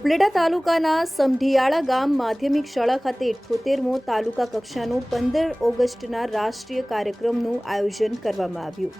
ઉપલેટા તાલુકાના સમઢિયાળા ગામ માધ્યમિક શાળા ખાતે ઇઠ્ઠોતેરમો તાલુકા કક્ષાનું પંદર ઓગસ્ટના રાષ્ટ્રીય કાર્યક્રમનું આયોજન કરવામાં આવ્યું.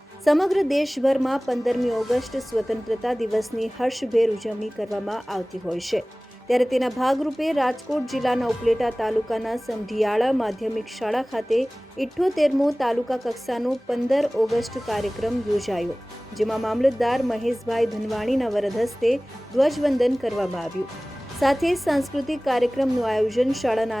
સમગ્ર દેશભરમાં પંદરમી ઓગસ્ટ સ્વતંત્રતા દિવસની હર્ષભેર ઉજવણી કરવામાં આવતી હોય છે. ત્યારે તેના ભાગરૂપે રાજકોટ જિલ્લાના ઉપલેટા તાલુકાના સંઢિયાળા માધ્યમિક શાળા ખાતે ઇઠ્ઠોતેરમો તાલુકા કક્ષાનો પંદર ઓગસ્ટ કાર્યક્રમ યોજાયો, જેમાં મામલતદાર મહેશભાઈ ધનવાણીના વરદ હસ્તે ધ્વજવંદન કરવામાં આવ્યું. સાથે સાંસ્કૃતિક કાર્યક્રમનું આયોજન શાળાના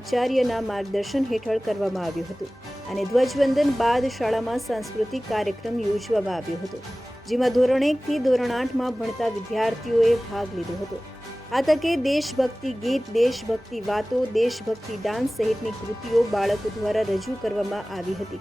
આચાર્યના માર્ગદર્શન હેઠળ કરવામાં આવ્યું હતું અને ધ્વજવંદન બાદ શાળામાં સાંસ્કૃતિક કાર્યક્રમ યોજવામાં આવ્યો હતો, જેમાં ધોરણ એકથી ધોરણ આઠમાં ભણતા વિદ્યાર્થીઓએ ભાગ લીધો હતો. આ તકે દેશભક્તિ ગીત, દેશભક્તિ વાતો, દેશભક્તિ ડાન્સ સહિતની કૃતિઓ બાળકો દ્વારા રજૂ કરવામાં આવી હતી.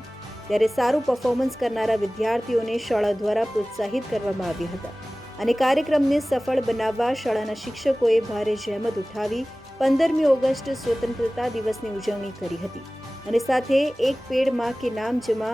ત્યારે સારું પરફોર્મન્સ કરનારા વિદ્યાર્થીઓને શાળા દ્વારા પ્રોત્સાહિત કરવામાં આવ્યા હતા. અને કાર્યક્રમને સફળ બનાવવા શાળાના શિક્ષકોએ ભારે જહેમત ઉઠાવી પંદરમી ઓગસ્ટ સ્વતંત્રતા દિવસની ઉજવણી કરી હતી. અને સાથે એક પેડમાં કે નામ જમા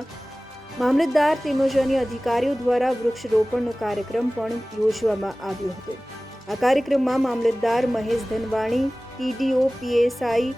મામલતદાર તેમજ અન્ય અધિકારીઓ દ્વારા વૃક્ષરોપણનો કાર્યક્રમ પણ યોજવામાં આવ્યો હતો. આ કાર્યક્રમમાં મામલતદાર મહેશ ધનવાણી, ટીડીઓ, પીએસઆઈ,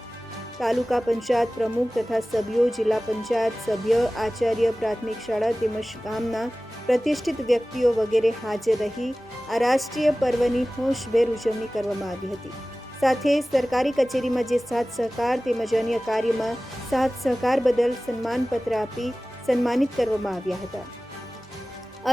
તાલુકા પંચાયત પ્રમુખ તથા સભ્યો, જિલ્લા પંચાયત સભ્ય, આચાર્ય, પ્રાથમિક શાળા તેમજ ગામના પ્રતિષ્ઠિત વ્યક્તિઓ વગેરે હાજર રહી આ રાષ્ટ્રીય પર્વની હોંશભેર ઉજવણી કરવામાં આવી હતી. સાથે સરકારી કચેરીમાં જે સાથ સહકાર તેમજ અન્ય કાર્યમાં સાથ સહકાર બદલ સન્માનપત્ર આપી સન્માનિત કરવામાં આવ્યા હતા.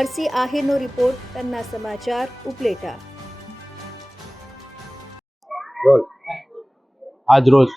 અરસી આહિરનો રિપોર્ટ, તન્ના સમાચાર, ઉપલેટા. આજ રોજ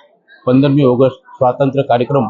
પંદરમી ઓગસ્ટ સ્વાતંત્ર્ય કાર્યક્રમ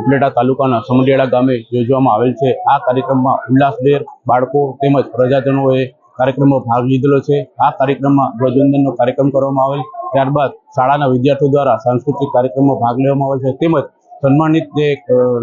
ઉપલેટા તાલુકાના સમડિયાળા ગામે યોજવામાં આવેલ છે. આ કાર્યક્રમમાં ઉલ્લાસભેર બાળકો તેમજ પ્રજાજનોએ કાર્યક્રમમાં ભાગ લીધેલો છે. આ કાર્યક્રમમાં ધ્વજવંદનનો કાર્યક્રમ કરવામાં આવેલ. ત્યારબાદ શાળાના વિદ્યાર્થીઓ દ્વારા સાંસ્કૃતિક કાર્યક્રમમાં ભાગ લેવામાં આવેલ છે. તેમજ સન્માનિત જે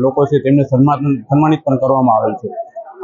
લોકો છે તેમને સન્માન, સન્માનિત પણ કરવામાં આવેલ છે.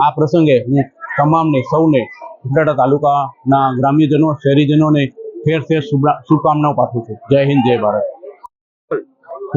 આ પ્રસંગે હું તમામને સૌને ઉપલેટા તાલુકાના ગ્રામ્યજનો, શહેરીજનોને ફેર ફેર શુભકામનાઓ પાઠવું છું. જય હિન્દ, જય ભારત.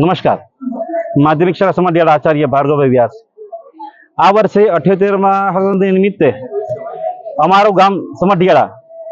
નમસ્કાર. માધ્યમિક શાળા સમાધિયાળ આચાર્ય ભાર્ગવભાઈ વ્યાસ. આ વર્ષે અઠ્યોતેરમાં નિમિત્તે અમારું ગામ સમઢિયાળા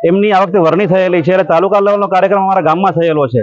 એમની આ વખતે વરણી થયેલી છે એટલે તાલુકા લેવલનો કાર્યક્રમ અમારા ગામમાં થયેલો છે.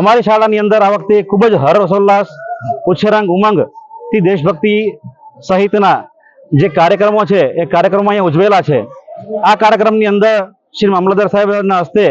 અમારી શાળાની અંદર આ વખતે ખૂબ જ હર્ષોલ્લાસ ઉછેરાંગ, ઉમંગથી દેશભક્તિ સહિતના જે કાર્યક્રમો છે, એ કાર્યક્રમો અહીંયા ઉજવેલા છે. આ કાર્યક્રમની અંદર શ્રી મામલતદાર સાહેબના હસ્તે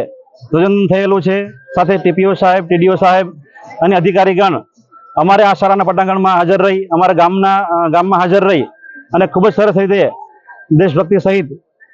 ધ્વજન થયેલું છે. સાથે ટીપીઓ સાહેબ, ટીડીઓ સાહેબ અને અધિકારીગણ અમારે આ શાળાના પટાંગણમાં હાજર રહી, અમારા ગામના ગામમાં હાજર રહી અને ખૂબ જ સરસ રીતે દેશભક્તિ સહિત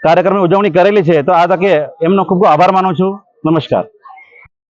કાર્યક્રમની ઉજવણી કરેલી છે. તો આ તકે એમનો ખૂબ ખૂબ આભાર માનું છું. નમસ્કાર.